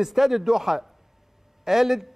استاد الدوحة قالت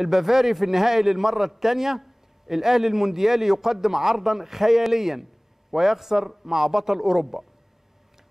البافاري في النهائي للمرة الثانية الأهلي المونديالي يقدم عرضا خياليا ويخسر مع بطل أوروبا.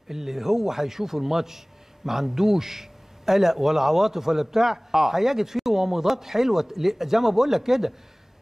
اللي هو هيشوف الماتش ما عندوش قلق ولا عواطف ولا بتاع آه. هيجد فيه ومضات حلوة. زي ما بقول لك كده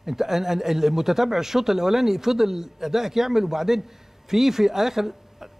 انت المتتابع الشوط الأولاني فضل أدائك يعمل وبعدين في في آخر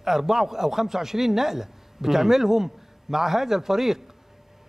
أربعة أو 25 نقلة بتعملهم مع هذا الفريق.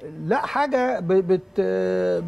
لا حاجة بت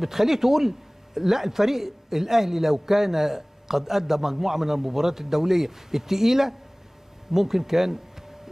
بتخليك تقول لا الفريق الأهلي لو كان قد أدى مجموعة من المباريات الدولية الثقيله ممكن كان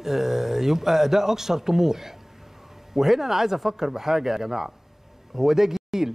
آه، يبقى أداء أكثر طموح. وهنا أنا عايز أفكر بحاجة يا جماعة. هو ده جيل.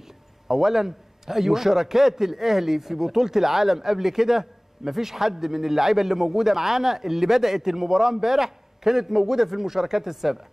اولا أيوة. مشاركات الأهلي في بطولة العالم قبل كده مفيش حد من اللعيبة اللي موجودة معانا اللي بدأت المباراة امبارح كانت موجودة في المشاركات السابقة.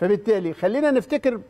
فبالتالي خلينا نفتكر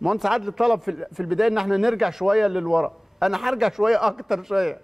مهندس عادل طلب في في البداية إن إحنا نرجع شوية للورا. أنا هرجع شوية أكتر شوية.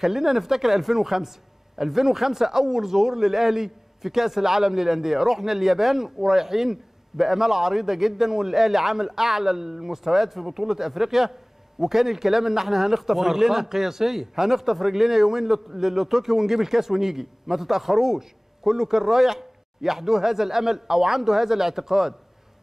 خلينا نفتكر 2005 2005 أول ظهور للأهلي في كأس العالم للأندية. رحنا اليابان ورايحين بامال عريضة جدا والأهلي عامل أعلى المستويات في بطولة أفريقيا. وكان الكلام إن إحنا هنخطف رجلنا قياسية. هنخطف رجلنا يومين لط- لطوكيو ونجيب الكاس ونيجي. ما تتأخروش. كله كان رايح يحدو هذا الأمل أو عنده هذا الاعتقاد.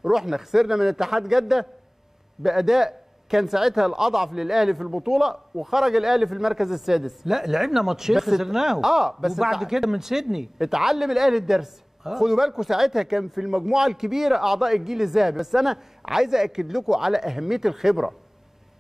رحنا خسرنا من اتحاد جدة بأداء كان ساعتها الأضعف للأهلي في البطولة وخرج الأهلي في المركز السادس. لا لعبنا ماتشين خسرناهم. آه، بس وبعد تع- كده من سيدني. اتعلم الأهلي الدرس. آه. خدوا بالكم ساعتها كان في المجموعة الكبيرة أعضاء الجيل الذهبي. بس أنا عايز أكد لكم على أهمية الخبرة.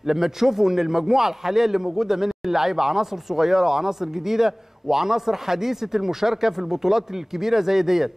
لما تشوفوا إن المجموعة الحالية اللي موجودة من اللعيبة عناصر صغيرة وعناصر جديدة وعناصر حديثة المشاركة في البطولات الكبيرة زي ديت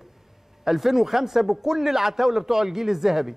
2005 بكل العتاولة بتوع الجيل الذهبي.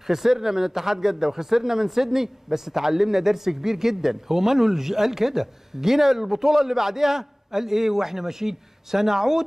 خسرنا من اتحاد جدة وخسرنا من سيدني بس اتعلمنا درس كبير جدا. هو مانويل قال كده. جينا البطولة اللي بعديها. قال إيه وإحنا ماشيين؟ سنعود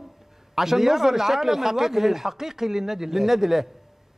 عشان نظهر الشكل الحقيقي الحقيقي للنادي الأهلي. للنادي الأهلي.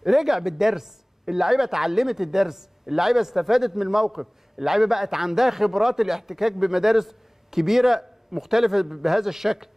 رجع بالدرس. اللعيبة اتعلمت الدرس. اللعيبة استفادت من الموقف. اللعيبة بقت عندها خبرات الاحتكاك بمدارس كبيرة مختلفة بهذا الشكل.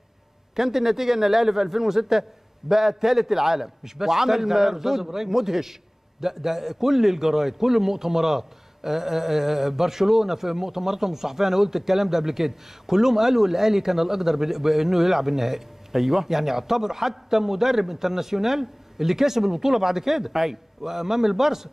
كانت النتيجة إن الأهلي في 2006 بقى ثالث العالم. مش بس وعمل مردود. مدهش. ده ده كل الجرايد كل المؤتمرات آه، آه، آه، برشلونة في مؤتمراتهم الصحفيه أنا قلت الكلام ده قبل كده. كلهم قالوا الاهلي كان الأقدر بانه يلعب النهائي. أيوه. يعني يعتبر حتى مدرب انترناسيونال اللي كسب البطولة بعد كده. أيوه وأمام البارسا.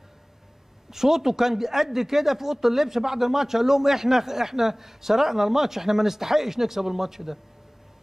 صوته كان قد كده في أوضة اللبس بعد الماتش. قال لهم إحنا إحنا سرقنا الماتش إحنا ما نستحقش نكسب الماتش ده.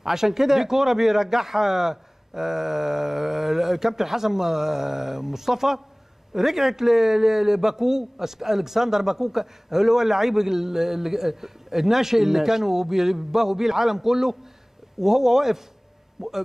عشان دي كده كورة بيرجعها كابتن حسن آه، مصطفى رجعت لباكو ألكسندر باكو اللي هو اللعيب ال- ال- الناشئ اللي. كانوا بيباهوا بيه العالم كله وهو واقف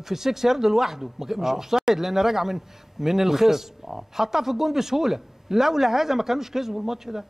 في ال six yard لوحده مش آه. offside لأن راجع من من الخصم آه. حطها في الجون بسهولة لولا هذا ما كانوش كسبوا الماتش ده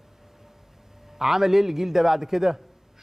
عمل إيه الجيل ده بعد كده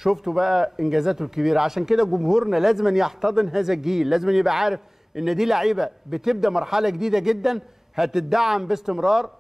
شفتوا بقى إنجازاته الكبيرة عشان كده جمهورنا لازم يحتضن هذا الجيل لازم يبقى عارف إن دي لعيبة بتبدأ مرحلة جديدة جدا هتدعم باستمرار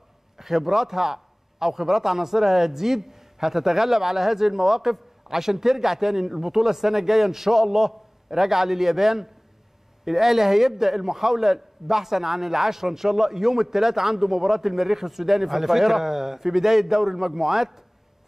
خبراتها أو خبرات عناصرها هتزيد هتتغلب على هذه المواقف عشان ترجع تاني البطوله السنة الجاية إن شاء الله. راجعه لليابان. الأهلي هيبدأ المحاولة بحثا عن العشره إن شاء الله. يوم الثلاثاء عنده مباراة المريخ السوداني في القاهرة في بداية دور المجموعات.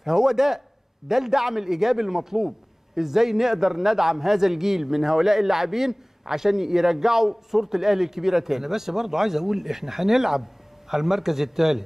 فهو ده ده الدعم الإيجابي المطلوب. إزاي نقدر ندعم هذا الجيل من هؤلاء اللاعبين عشان يرجعوا صورة الأهلي الكبيرة أنا تاني بس برضو عايز أقول إحنا هنلعب على المركز الثالث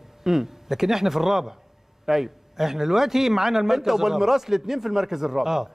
لكن إحنا في الرابع. أيوه. إحنا دلوقتي معانا أنت المركز الرابع. وبالميراس الاثنين في المركز الرابع. آه.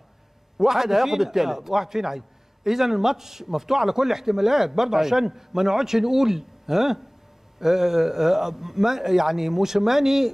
واحد حد هياخد الثالث آه واحد فينا عايز. اذا الماتش مفتوح على كل الاحتمالات برضه أيوة. عشان ما نقعدش نقول ها؟ آه، آه، ما يعني موسيماني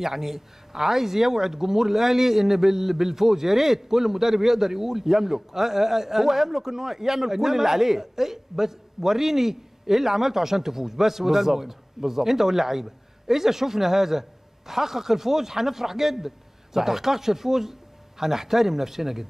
يعني عايز يوعد جمهور الأهلي إن بال- بالفوز. يا ريت كل مدرب يقدر يقول يملك. آه، آه، هو يملك إن هو يعمل كل اللي عليه. إيه بس وريني إيه اللي عملته عشان تفوز. بس وده المهم. بالظبط. أنت واللعيبة. إذا شفنا هذا تحقق الفوز هنفرح جدا. ما. تحققش الفوز هنحترم نفسنا جدا.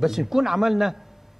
بس نكون عملنا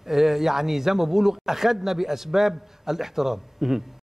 آه، يعني زي ما بيقولوا أخذنا بأسباب الاحترام.